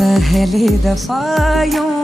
पहली दफ़ा यूँ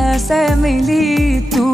ऐसे मिली तू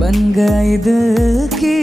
बन गई दिल की